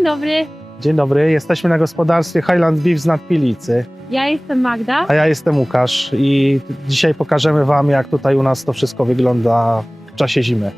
Dzień dobry, Dzień dobry, jesteśmy na gospodarstwie Highland Beef z Nadpilicy, ja jestem Magda. a ja jestem Łukasz i dzisiaj pokażemy Wam, jak tutaj u nas to wszystko wygląda w czasie zimy.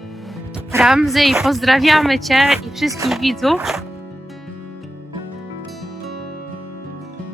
Ramzy pozdrawiamy Cię i wszystkich widzów.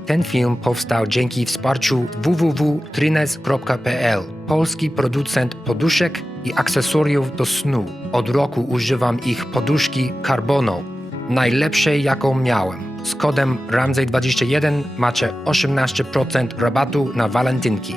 Ten film powstał dzięki wsparciu www.trines.pl, polski producent poduszek i akcesoriów do snu. Od roku używam ich poduszki Carbono, najlepszej jaką miałem. Z kodem RAMZEJ21 macie 18% rabatu na walentynki.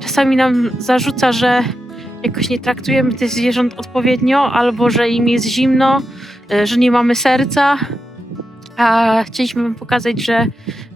Czasami nam zarzuca, że jakoś nie traktujemy tych zwierząt odpowiednio, albo że im jest zimno, e, że nie mamy serca. A chcieliśmy pokazać, że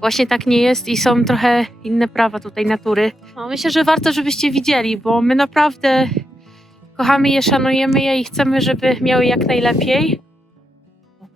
właśnie tak nie jest i są trochę inne prawa tutaj natury. No, myślę, że warto, żebyście widzieli, bo my naprawdę kochamy je, szanujemy je i chcemy, żeby miały jak najlepiej.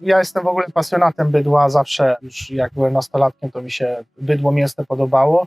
Ja jestem w ogóle pasjonatem bydła, zawsze już jak byłem nastolatkiem, to mi się bydło mięsne podobało.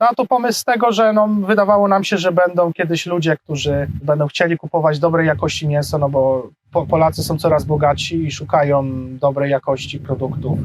No a to pomysł tego, że no, wydawało nam się, że będą kiedyś ludzie, którzy będą chcieli kupować dobrej jakości mięso, no bo po, Polacy są coraz bogatsi i szukają dobrej jakości produktów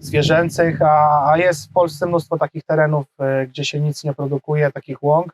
zwierzęcych, a, a jest w Polsce mnóstwo takich terenów, y, gdzie się nic nie produkuje, takich łąk,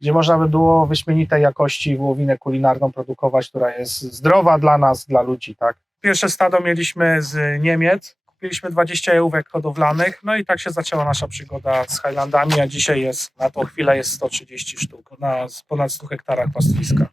gdzie można by było wyśmienitej jakości wołowinę kulinarną produkować, która jest zdrowa dla nas, dla ludzi, tak. Pierwsze stado mieliśmy z Niemiec, kupiliśmy 20 jałówek hodowlanych, no i tak się zaczęła nasza przygoda z Highlandami, a dzisiaj jest, na tą chwilę jest 130 sztuk, na ponad 100 hektarach pastwiska.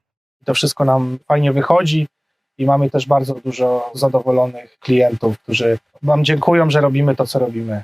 To wszystko nam fajnie wychodzi i mamy też bardzo dużo zadowolonych klientów, którzy nam dziękują, że robimy to, co robimy.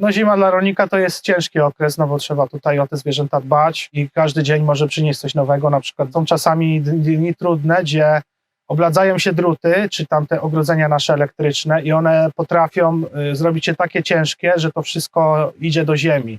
No zima dla rolnika to jest ciężki okres, no bo trzeba tutaj o te zwierzęta dbać i każdy dzień może przynieść coś nowego. Na przykład są czasami dni trudne, gdzie obladzają się druty, czy tam te ogrodzenia nasze elektryczne i one potrafią y, zrobić się takie ciężkie, że to wszystko idzie do ziemi.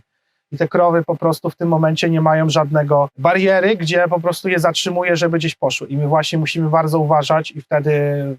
I te krowy po prostu w tym momencie nie mają żadnego bariery, gdzie po prostu je zatrzymuje, żeby gdzieś poszły. I my właśnie musimy bardzo uważać i wtedy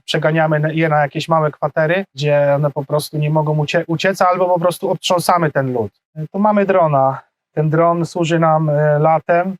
przeganiamy je na jakieś małe kwatery, gdzie one po prostu nie mogą ucie- uciec, albo po prostu obtrząsamy ten lód. Tu mamy drona. Ten dron służy nam y, latem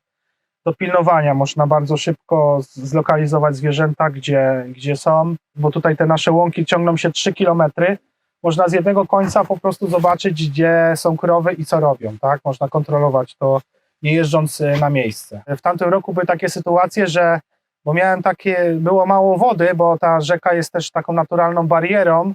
do pilnowania. Można bardzo szybko zlokalizować zwierzęta, gdzie, gdzie są, bo tutaj te nasze łąki ciągną się 3 kilometry. Można z jednego końca po prostu zobaczyć, gdzie są krowy i co robią. Tak? Można kontrolować to, nie jeżdżąc y, na miejsce. W tamtym roku były takie sytuacje, że bo miałem takie, było mało wody, bo ta rzeka jest też taką naturalną barierą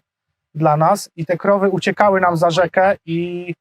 dla nas i te krowy uciekały nam za rzekę i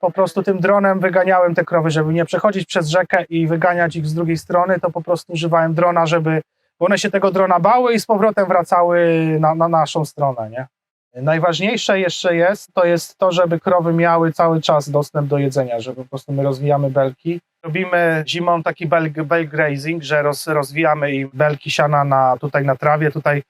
po prostu tym dronem wyganiałem te krowy, żeby nie przechodzić przez rzekę i wyganiać ich z drugiej strony, to po prostu używałem drona, żeby one się tego drona bały i z powrotem wracały na, na naszą stronę, nie? Najważniejsze jeszcze jest, to jest to, żeby krowy miały cały czas dostęp do jedzenia, że po prostu my rozwijamy belki. Robimy zimą taki bel, bel grazing, że roz, rozwijamy im belki siana na, tutaj na trawie, tutaj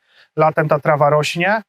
latem ta trawa rośnie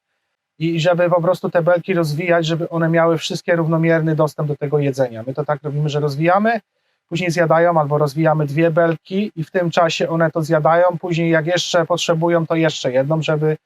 i żeby po prostu te belki rozwijać, żeby one miały wszystkie równomierny dostęp do tego jedzenia. My to tak robimy, że rozwijamy, później zjadają albo rozwijamy dwie belki i w tym czasie one to zjadają, później jak jeszcze potrzebują, to jeszcze jedną, żeby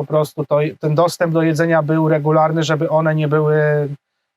po prostu to, ten dostęp do jedzenia był regularny, żeby one nie były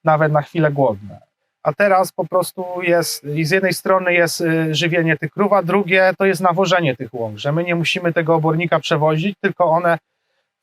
nawet na chwilę głodne. A teraz po prostu jest, z jednej strony jest y, żywienie tych krów, a drugie to jest nawożenie tych łąk, że my nie musimy tego obornika przewozić, tylko one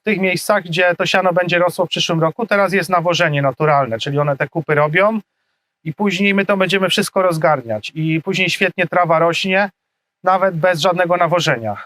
w tych miejscach, gdzie to siano będzie rosło w przyszłym roku, teraz jest nawożenie naturalne, czyli one te kupy robią i później my to będziemy wszystko rozgarniać i później świetnie trawa rośnie, nawet bez żadnego nawożenia.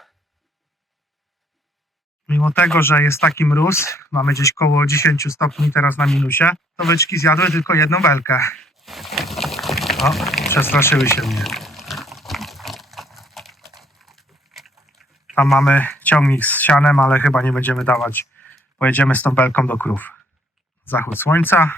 Mimo tego, że jest taki mróz, mamy gdzieś koło 10 stopni teraz na minusie, to byczki zjadły tylko jedną belkę. O, przestraszyły się mnie. Tam mamy ciągnik z sianem, ale chyba nie będziemy dawać. Pojedziemy z tą belką do krów. Zachód słońca.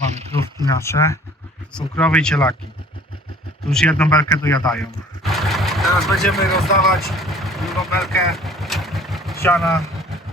Mamy krówki nasze. To są krowy i cielaki. Tu już jedną belkę dojadają. Teraz będziemy rozdawać drugą belkę siana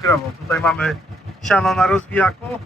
krową. Tutaj mamy siano na rozbijaku.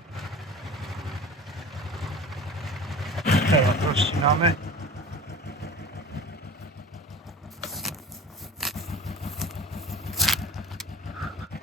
Teraz rozcinamy.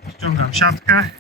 Ściągam siatkę.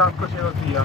siatko się rozwija.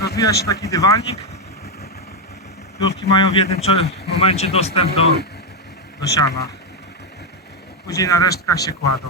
No rozwija się taki dywanik. Krówki mają w jednym momencie dostęp do, do siana. Później na resztkach się kładą.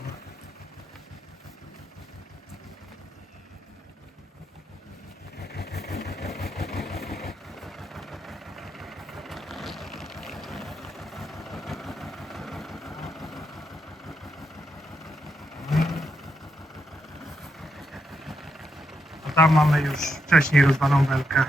Tam mamy już wcześniej rozwaną belkę.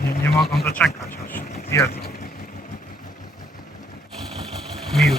Nie, nie mogą doczekać, aż zjedzą. Miły.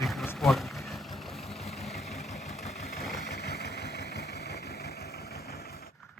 Mikroskładnik.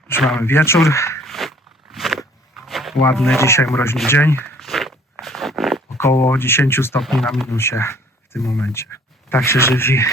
Już mamy wieczór. Ładny dzisiaj mroźny dzień. Około 10 stopni na minusie w tym momencie. Tak się żywi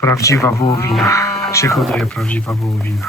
prawdziwa wołowina. Się hoduje prawdziwa wołowina.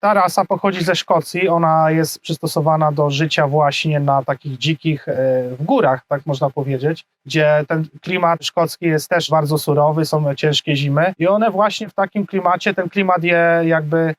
Ta rasa pochodzi ze Szkocji. Ona jest przystosowana do życia właśnie na takich dzikich e, w górach, tak można powiedzieć, gdzie ten klimat szkocki jest też bardzo surowy, są ciężkie zimy i one właśnie w takim klimacie, ten klimat je jakby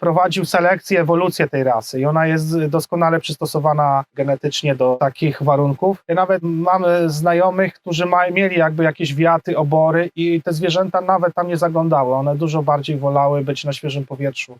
prowadził selekcję, ewolucję tej rasy i ona jest doskonale przystosowana genetycznie do takich warunków. Nawet mamy znajomych, którzy ma, mieli jakby jakieś wiaty, obory i te zwierzęta nawet tam nie zaglądały. One dużo bardziej wolały być na świeżym powietrzu.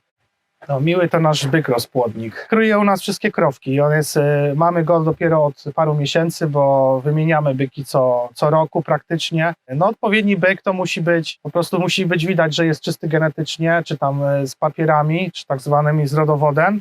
No, miły to nasz byk rozpłodnik. Kryje u nas wszystkie krowki on jest, y, mamy go dopiero od paru miesięcy, bo wymieniamy byki co, co roku praktycznie. No odpowiedni byk to musi być, po prostu musi być widać, że jest czysty genetycznie, czy tam y, z papierami, czy tak zwanymi z rodowodem.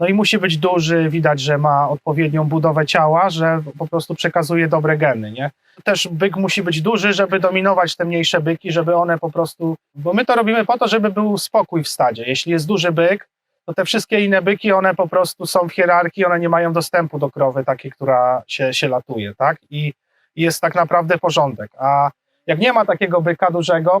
No i musi być duży, widać, że ma odpowiednią budowę ciała, że po prostu przekazuje dobre geny, nie? Też byk musi być duży, żeby dominować te mniejsze byki, żeby one po prostu, bo my to robimy po to, żeby był spokój w stadzie. Jeśli jest duży byk, to te wszystkie inne byki, one po prostu są w hierarchii, one nie mają dostępu do krowy takiej, która się, się latuje, tak? I jest tak naprawdę porządek. A jak nie ma takiego byka dużego,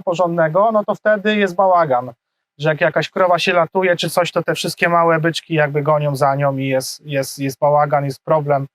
porządnego, no to wtedy jest bałagan, że jak jakaś krowa się latuje czy coś, to te wszystkie małe byczki jakby gonią za nią i jest, jest, jest bałagan, jest problem,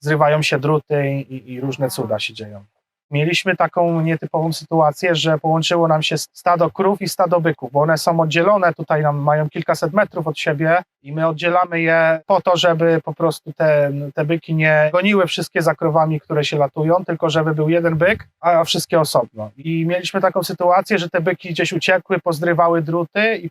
zrywają się druty i, i różne cuda się dzieją. Mieliśmy taką nietypową sytuację, że połączyło nam się stado krów i stado byków, bo one są oddzielone, tutaj nam mają kilkaset metrów od siebie i my oddzielamy je po to, żeby po prostu te, te byki nie goniły wszystkie za krowami, które się latują, tylko żeby był jeden byk, a wszystkie osobno. I mieliśmy taką sytuację, że te byki gdzieś uciekły, pozdrywały druty i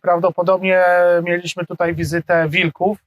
prawdopodobnie mieliśmy tutaj wizytę wilków,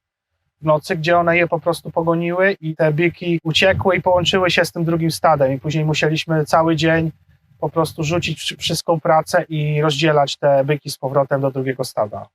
w nocy, gdzie one je po prostu pogoniły i te byki uciekły i połączyły się z tym drugim stadem i później musieliśmy cały dzień po prostu rzucić wszy- wszystką pracę i rozdzielać te byki z powrotem do drugiego stada.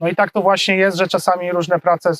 No i tak to właśnie jest, że czasami różne prace,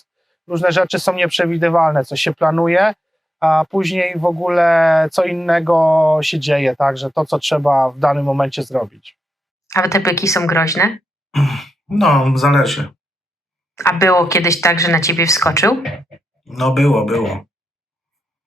różne rzeczy są nieprzewidywalne, coś się planuje, a później w ogóle co innego się dzieje, tak, że to, co trzeba w danym momencie zrobić. A te byki są groźne? No, zależy. A było kiedyś tak, że na ciebie wskoczył? No było, było.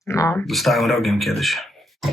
No. Dostałem rogiem kiedyś.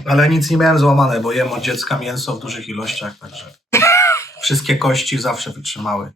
Ale nic nie miałem złamane, bo jem od dziecka mięso w dużych ilościach, także wszystkie kości zawsze wytrzymały.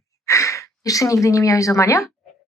Jeszcze nigdy nie miałeś złamania?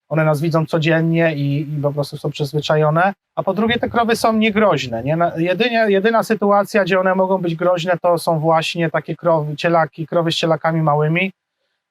One nas widzą codziennie i, i po prostu są przyzwyczajone. A po drugie, te krowy są niegroźne. Nie? Jedynie, jedyna sytuacja, gdzie one mogą być groźne, to są właśnie takie krowy, cielaki, krowy z cielakami małymi,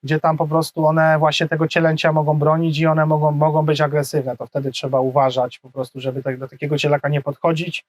gdzie tam po prostu one właśnie tego cielęcia mogą bronić i one mogą, mogą być agresywne. To wtedy trzeba uważać po prostu, żeby tak, do takiego cielaka nie podchodzić,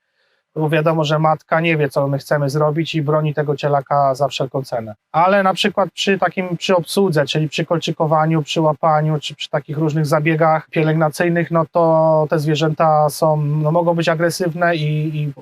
bo wiadomo, że matka nie wie, co my chcemy zrobić i broni tego cielaka za wszelką cenę. Ale na przykład przy takim, przy obsłudze, czyli przy kolczykowaniu, przy łapaniu, czy przy takich różnych zabiegach pielęgnacyjnych, no to te zwierzęta są, no mogą być agresywne i, i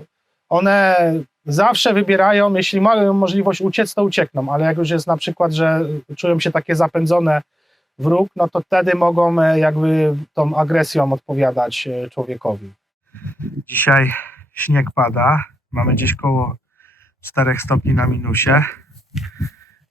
one zawsze wybierają, jeśli mają możliwość uciec, to uciekną, ale jak już jest na przykład, że czują się takie zapędzone wróg, no to wtedy mogą e, jakby tą agresją odpowiadać e, człowiekowi. Dzisiaj śnieg pada, mamy gdzieś koło 4 stopni na minusie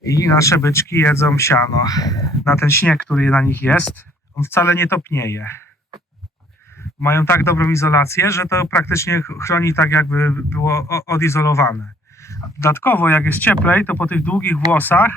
i nasze byczki jedzą siano. Na ten śnieg, który na nich jest, on wcale nie topnieje. Mają tak dobrą izolację, że to praktycznie ch- chroni tak, jakby było odizolowane. Dodatkowo, jak jest cieplej, to po tych długich włosach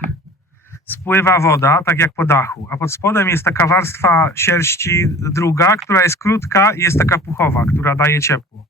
spływa woda, tak jak po dachu, a pod spodem jest taka warstwa sierści druga, która jest krótka i jest taka puchowa, która daje ciepło.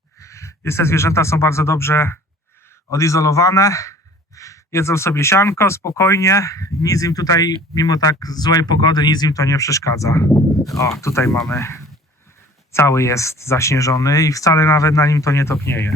Więc te zwierzęta są bardzo dobrze odizolowane, jedzą sobie sianko spokojnie, nic im tutaj, mimo tak złej pogody, nic im to nie przeszkadza. O, tutaj mamy, cały jest zaśnieżony i wcale nawet na nim to nie topnieje.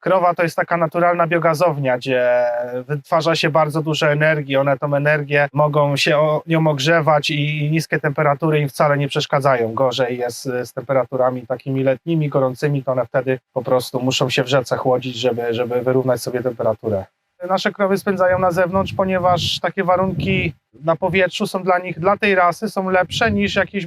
Krowa to jest taka naturalna biogazownia, gdzie wytwarza się bardzo dużo energii. One tą energię mogą się o, nią ogrzewać i niskie temperatury im wcale nie przeszkadzają. Gorzej jest z temperaturami takimi letnimi, gorącymi, to one wtedy po prostu muszą się w rzece chłodzić, żeby, żeby wyrównać sobie temperaturę. Nasze krowy spędzają na zewnątrz, ponieważ takie warunki na powietrzu są dla nich, dla tej rasy są lepsze niż jakieś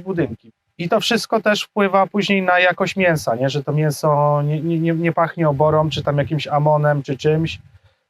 budynki. I to wszystko też wpływa później na jakość mięsa, nie? że to mięso nie, nie, nie- nie pachnie oborą, czy tam jakimś amonem, czy czymś,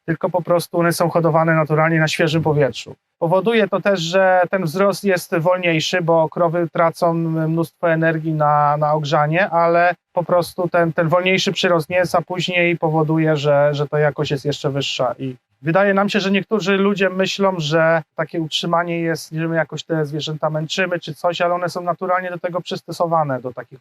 tylko po prostu one są hodowane naturalnie na świeżym powietrzu. Powoduje to też, że ten wzrost jest wolniejszy, bo krowy tracą mnóstwo energii na, na ogrzanie, ale po prostu ten, ten wolniejszy przyrost mięsa później powoduje, że, że ta jakość jest jeszcze wyższa i Wydaje nam się, że niektórzy ludzie myślą, że takie utrzymanie jest, że my jakoś te zwierzęta męczymy czy coś, ale one są naturalnie do tego przystosowane, do takich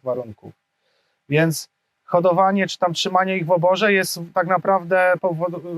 warunków. Więc hodowanie czy tam trzymanie ich w oborze jest tak naprawdę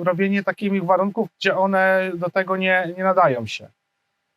robienie takich warunków, gdzie one do tego nie, nie nadają się.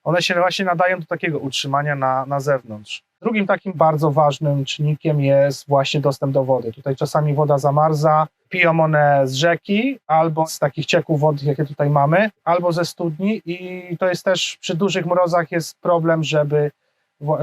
One się właśnie nadają do takiego utrzymania na, na zewnątrz. Drugim takim bardzo ważnym czynnikiem jest właśnie dostęp do wody. Tutaj czasami woda zamarza, piją one z rzeki albo z takich cieków wodnych, jakie tutaj mamy, albo ze studni i to jest też przy dużych mrozach jest problem, żeby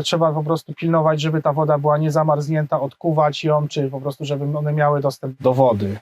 trzeba po prostu pilnować, żeby ta woda była nie zamarznięta, odkuwać ją, czy po prostu, żeby one miały dostęp do wody.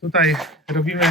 Tutaj robimy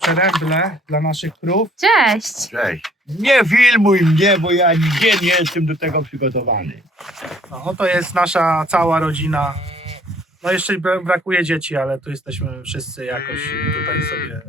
przeręble dla naszych krów. Cześć! Cześć. Nie filmuj mnie, bo ja nigdzie nie jestem do tego przygotowany. No, to jest nasza cała rodzina. No jeszcze bra- brakuje dzieci, ale tu jesteśmy wszyscy jakoś tutaj sobie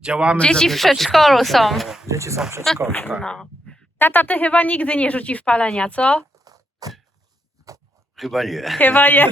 działamy. Dzieci w przedszkolu są. Dzieci są w przedszkolu, tak. No. Tata, ty chyba nigdy nie rzucisz palenia, co? Chyba nie. Chyba nie.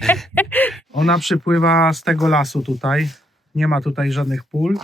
Ona przypływa z tego lasu tutaj. Nie ma tutaj żadnych pól.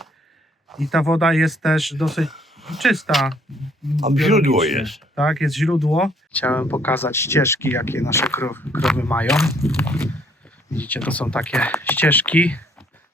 I ta woda jest też dosyć czysta. A źródło jest. Tak, jest źródło. Chciałem pokazać ścieżki, jakie nasze krowy, krowy mają. Widzicie, to są takie ścieżki.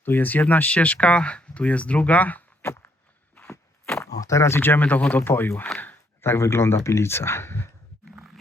Tu jest jedna ścieżka, tu jest druga. O, teraz idziemy do wodopoju. Tak wygląda pilica.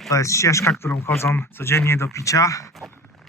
To jest ścieżka, którą chodzą codziennie do picia.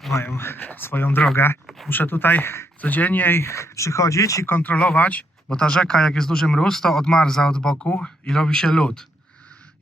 Mają swoją drogę. Muszę tutaj codziennie przychodzić i kontrolować, bo ta rzeka, jak jest duży mróz, to odmarza od boku i robi się lód.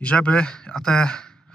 I żeby, a te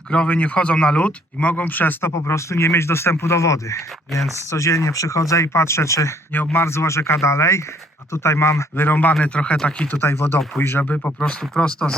krowy nie wchodzą na lód i mogą przez to po prostu nie mieć dostępu do wody. Więc codziennie przychodzę i patrzę, czy nie obmarzła rzeka dalej. A tutaj mam wyrąbany trochę taki tutaj wodopój, żeby po prostu prosto z,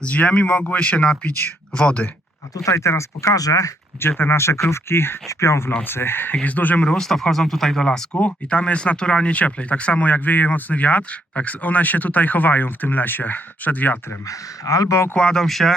z ziemi mogły się napić wody. A tutaj teraz pokażę, gdzie te nasze krówki śpią w nocy. Jak jest duży mróz, to wchodzą tutaj do lasku i tam jest naturalnie cieplej. Tak samo jak wieje mocny wiatr, tak one się tutaj chowają w tym lesie przed wiatrem. Albo kładą się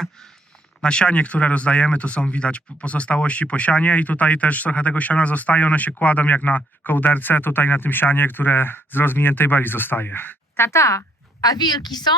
na sianie, które rozdajemy, to są widać pozostałości po sianie i tutaj też trochę tego siana zostaje, one się kładą jak na kołderce tutaj na tym sianie, które z rozwiniętej bali zostaje. Tata, a wilki są?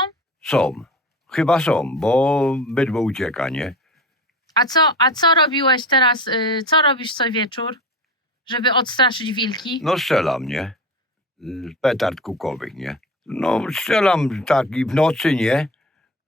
Są. Chyba są, bo bydło ucieka, nie? A co, a co robiłeś teraz, y, co robisz co wieczór, żeby odstraszyć wilki? No strzelam, nie? Z petard kukowych, nie? No strzelam tak i w nocy, nie?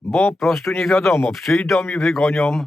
Bo po prostu nie wiadomo, przyjdą i wygonią.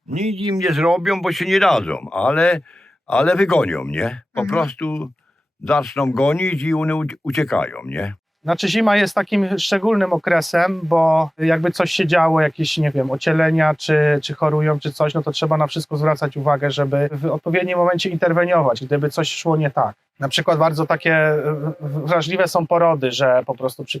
Nic im nie zrobią, bo się nie dadzą, ale, ale wygonią, nie? Po Mhm. prostu zaczną gonić i one ucie- uciekają, nie? Znaczy zima jest takim szczególnym okresem, bo jakby coś się działo, jakieś, nie wiem, ocielenia, czy, czy chorują, czy coś, no to trzeba na wszystko zwracać uwagę, żeby w odpowiednim momencie interweniować, gdyby coś szło nie tak. Na przykład bardzo takie e, wrażliwe są porody, że po prostu przy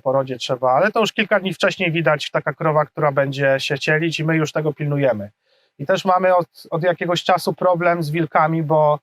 porodzie trzeba, ale to już kilka dni wcześniej widać taka krowa, która będzie się cielić i my już tego pilnujemy. I też mamy od, od jakiegoś czasu problem z wilkami, bo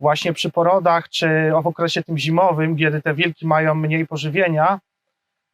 właśnie przy porodach, czy w okresie tym zimowym, kiedy te wilki mają mniej pożywienia,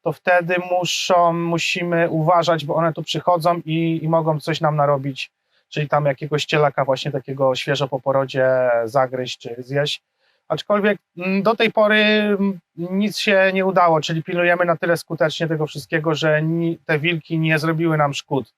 to wtedy muszą, musimy uważać, bo one tu przychodzą i, i mogą coś nam narobić, czyli tam jakiegoś cielaka właśnie takiego świeżo po porodzie zagryźć czy zjeść. Aczkolwiek mm, do tej pory mm, nic się nie udało, czyli pilnujemy na tyle skutecznie tego wszystkiego, że ni, te wilki nie zrobiły nam szkód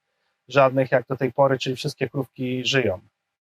żadnych jak do tej pory, czyli wszystkie krówki żyją.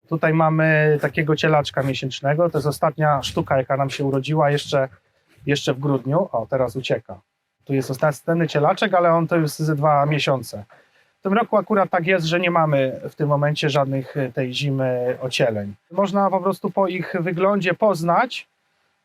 Tutaj mamy takiego cielaczka miesięcznego, to jest ostatnia sztuka, jaka nam się urodziła jeszcze, jeszcze w grudniu. O, teraz ucieka. Tu jest następny cielaczek, ale on to już ze dwa miesiące. W tym roku akurat tak jest, że nie mamy w tym momencie żadnych y, tej zimy ocieleń. Można po prostu po ich wyglądzie poznać,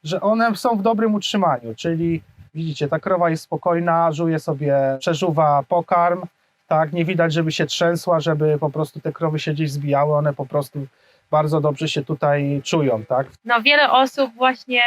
że one są w dobrym utrzymaniu, czyli widzicie, ta krowa jest spokojna, żuje sobie, przeżuwa pokarm, tak, nie widać, żeby się trzęsła, żeby po prostu te krowy się gdzieś zbijały, one po prostu bardzo dobrze się tutaj czują, tak. No wiele osób właśnie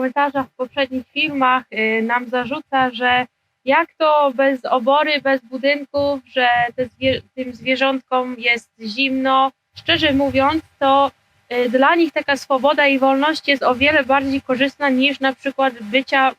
komentarzach w poprzednich filmach y, nam zarzuca, że jak to bez obory, bez budynków, że te zwie- tym zwierzątkom jest zimno. Szczerze mówiąc, to y, dla nich taka swoboda i wolność jest o wiele bardziej korzystna niż na przykład bycia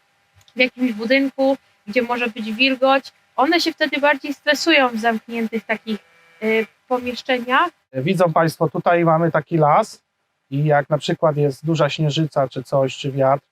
w jakimś budynku, gdzie może być wilgoć. One się wtedy bardziej stresują w zamkniętych takich y, pomieszczeniach. Widzą Państwo, tutaj mamy taki las i jak na przykład jest duża śnieżyca czy coś, czy wiatr,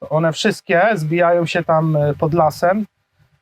to one wszystkie zbijają się tam e, pod lasem,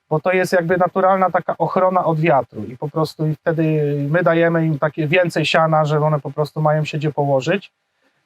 bo to jest jakby naturalna taka ochrona od wiatru i po prostu i wtedy my dajemy im takie więcej siana, że one po prostu mają się gdzie położyć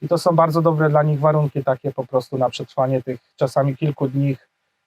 i to są bardzo dobre dla nich warunki takie po prostu na przetrwanie tych czasami kilku dni,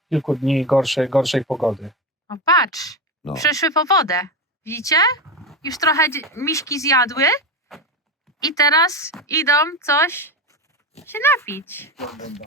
kilku dni gorszej, gorszej pogody. O patrz, No. przyszły po wodę. Widzicie? Już trochę miśki zjadły i teraz idą coś się napić.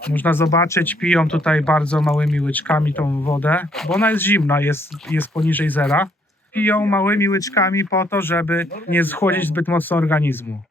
Można zobaczyć, piją tutaj bardzo małymi łyczkami tą wodę, bo ona jest zimna, jest, jest poniżej zera. Piją małymi łyczkami po to, żeby nie schłodzić zbyt mocno organizmu.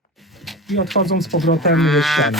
I odchodzą z powrotem siano.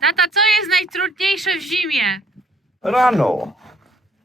Tata, co jest najtrudniejsze w zimie? Rano.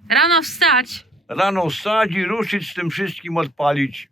Rano wstać. Rano wstać i ruszyć z tym wszystkim, odpalić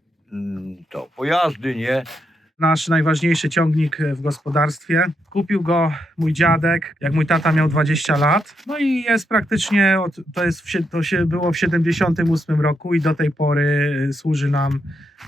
to pojazdy, nie? Nasz najważniejszy ciągnik w gospodarstwie. Kupił go mój dziadek, jak mój tata miał 20 lat. No i jest praktycznie, od, to, jest w, to się było w 78 roku i do tej pory y, służy nam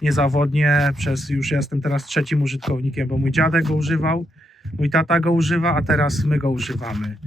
niezawodnie. Przez już jestem teraz trzecim użytkownikiem, bo mój dziadek go używał, mój tata go używa, a teraz my go używamy.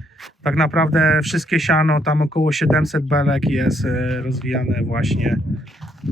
Tak naprawdę wszystkie siano, tam około 700 belek jest y, rozwijane właśnie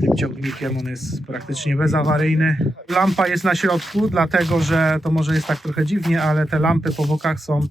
tym ciągnikiem. On jest praktycznie bezawaryjny. Lampa jest na środku, dlatego że to może jest tak trochę dziwnie, ale te lampy po bokach są,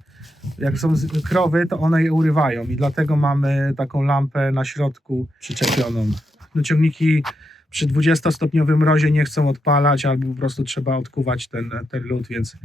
jak są krowy, to one je urywają i dlatego mamy taką lampę na środku przyczepioną. No, ciągniki przy 20-stopniowym mrozie nie chcą odpalać albo po prostu trzeba odkuwać ten, ten lód, więc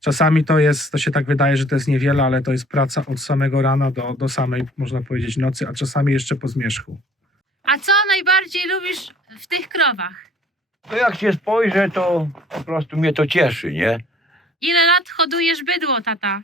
czasami to jest, to się tak wydaje, że to jest niewiele, ale to jest praca od samego rana do, do samej, można powiedzieć, nocy, a czasami jeszcze po zmierzchu. A co najbardziej lubisz w tych krowach? To jak się spojrzę, to po prostu mnie to cieszy, nie? Ile lat hodujesz bydło, tata?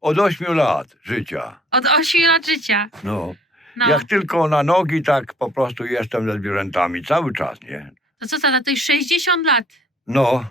Od 8 lat życia. Od 8 lat życia. No. No, Jak tylko na nogi, tak po prostu jestem ze zwierzętami cały czas, nie? to co tata, to już 60 lat. No.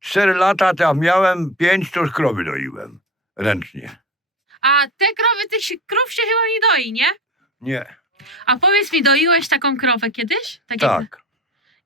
4 lata to miałem, 5 to już krowy doiłem. Ręcznie. A te krowy, tych się- krów się chyba nie doi, nie? Nie. A powiedz mi, doiłeś taką krowę kiedyś? Takie- Tak.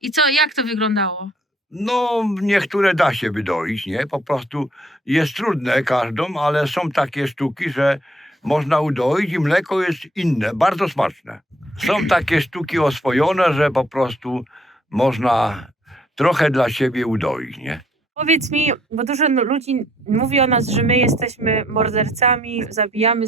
I co, jak to wyglądało? No, niektóre da się wydoić, nie? Po prostu jest trudne każdą, ale są takie sztuki, że można udoić i mleko jest inne, bardzo smaczne. Są takie sztuki oswojone, że po prostu można trochę dla siebie udoić, nie? Powiedz mi, bo dużo ludzi mówi o nas, że my jesteśmy mordercami, zabijamy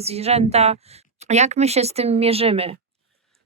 zwierzęta. Jak my się z tym mierzymy?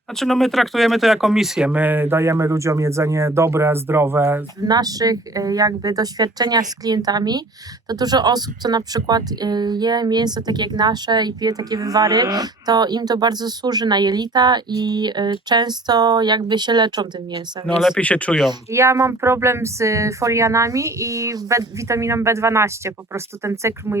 Znaczy, no my traktujemy to jako misję. My dajemy ludziom jedzenie dobre, zdrowe. W naszych e, jakby doświadczeniach z klientami, to dużo osób, co na przykład e, je mięso tak jak nasze i pije takie wywary, to im to bardzo służy na jelita i e, często jakby się leczą tym mięsem. No Więc lepiej się czują. Ja mam problem z folianami i B, witaminą B12. Po prostu ten cykl mój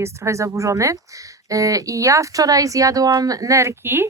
jest trochę zaburzony. Y, I ja wczoraj zjadłam nerki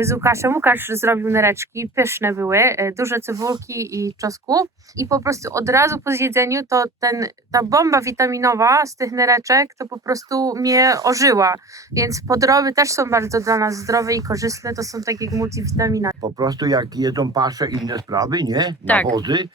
y, z Łukaszem. Łukasz zrobił nereczki, pyszne były, y, duże cebulki i czosku. I po prostu od razu po zjedzeniu to ten, ta bomba witaminowa z tych nereczek to po prostu mnie ożyła. Więc podroby też są bardzo dla nas zdrowe i korzystne. To są takie jak multivitamina. Po prostu jak jedzą pasze i inne sprawy, nie? Tak. Nawozy.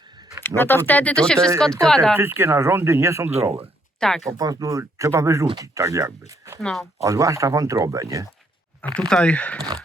No to wtedy to się wszystko te, To odkłada. te wszystkie narządy nie są zdrowe. Tak, Po prostu trzeba wyrzucić, tak jakby. no. A zwłaszcza wątrobę, nie? A tutaj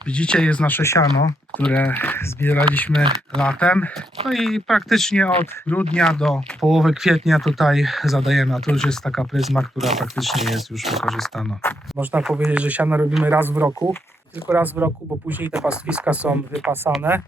widzicie jest nasze siano, które zbieraliśmy latem. No i praktycznie od grudnia do połowy kwietnia tutaj zadajemy. A tu już jest taka pryzma, która praktycznie jest już wykorzystana. Można powiedzieć, że siano robimy raz w roku. Tylko raz w roku, bo później te pastwiska są wypasane.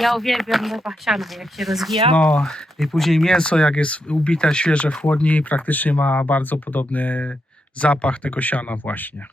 Ja uwielbiam lewa jak się rozwija. No i później mięso, jak jest ubite świeże w chłodni, praktycznie ma bardzo podobny zapach tego siana właśnie.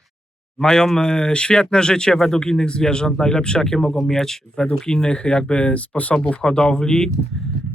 Mają e, świetne życie według innych zwierząt, najlepsze jakie mogą mieć, według innych jakby sposobów hodowli.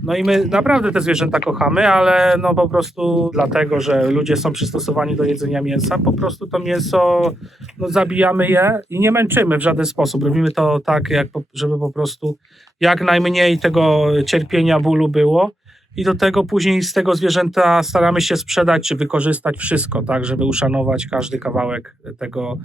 No i my naprawdę te zwierzęta kochamy, ale no po prostu dlatego, że ludzie są przystosowani do jedzenia mięsa, po prostu to mięso, no zabijamy je i nie męczymy w żaden sposób. Robimy to tak, jak, żeby po prostu jak najmniej tego cierpienia, bólu było. I do tego później z tego zwierzęta staramy się sprzedać czy wykorzystać wszystko, tak, żeby uszanować każdy kawałek tego,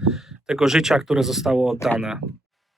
tego życia, które zostało oddane.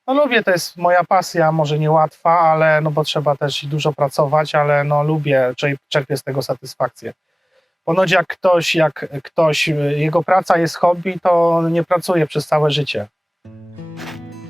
No lubię, to jest moja pasja, może niełatwa, ale no bo trzeba też dużo pracować, ale no lubię, cze- czerpię z tego satysfakcję. Ponoć jak ktoś, jak ktoś, jego praca jest hobby, to nie pracuje przez całe życie.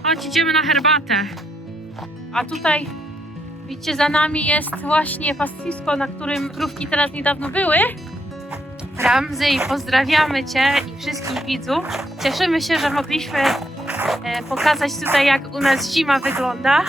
Chodź, idziemy na herbatę. A tutaj, widzicie, za nami jest właśnie pastwisko, na którym krówki teraz niedawno były. Ramzy, pozdrawiamy Cię i wszystkich widzów. Cieszymy się, że mogliśmy pokazać tutaj, jak u nas zima wygląda.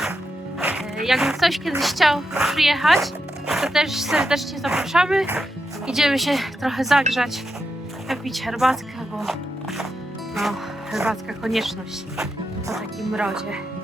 E, jakby ktoś kiedyś chciał przyjechać, to też serdecznie zapraszamy. Idziemy się trochę zagrzać, wypić herbatkę, bo no, herbatka konieczność po takim mrozie.